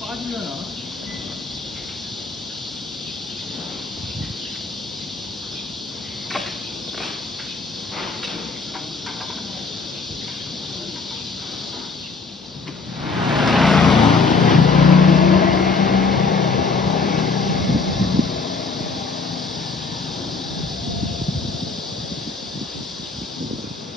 빠지려나?